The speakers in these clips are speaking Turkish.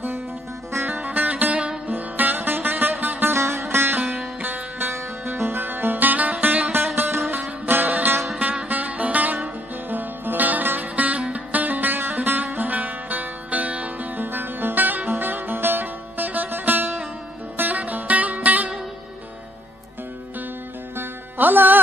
Ala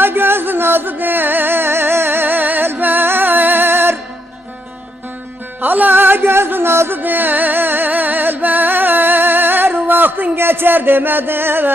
gözün adı delber Ala gözün delber geçer demedim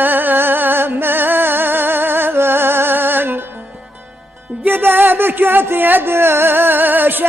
ben Gide bir kötüye düşen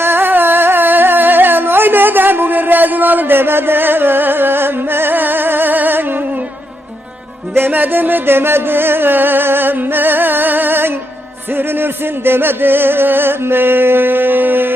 Oy neden bugün rezil olun demedim ben Demedim mi demedim ben Sürünürsün demedim mi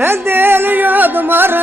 Ben deliyordum aratam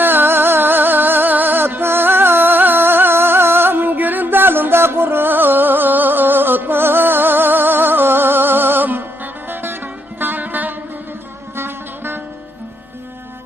Gülün dalında kurutmam.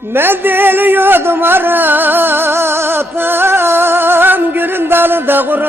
Ben deliyordum aratam Gülün dalında kurutmam.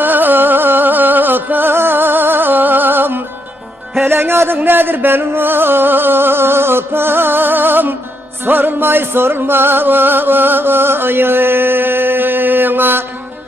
Helen adın nedir ben unutmam Sorulmayı sorulmayı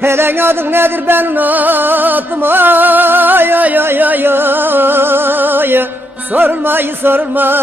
Helen adın nedir ben unuttum ay ay ay ay ay. Sorulmayı sorulmayı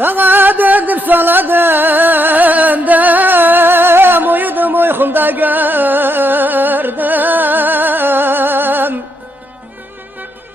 Sağa döndüm sola döndüm Uyudum uykumda gördüm.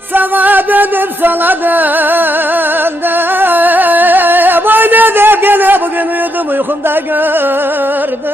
Sağa döndüm sola döndüm Oy dedim gene bugün uyudum uykumda gördüm.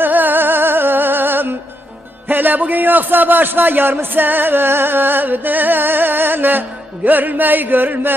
Hele bugün yoksa başka yar mı sevdin? Görülmeyi görülmeyi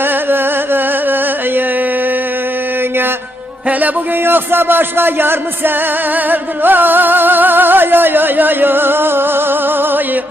Hele bugün yoksa başka yar mı sevdin? Ay ay ay ay ay.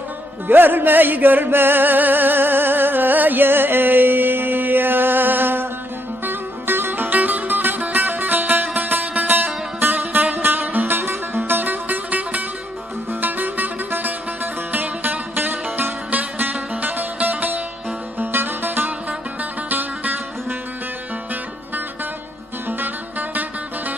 Görülmeyi görülmeyi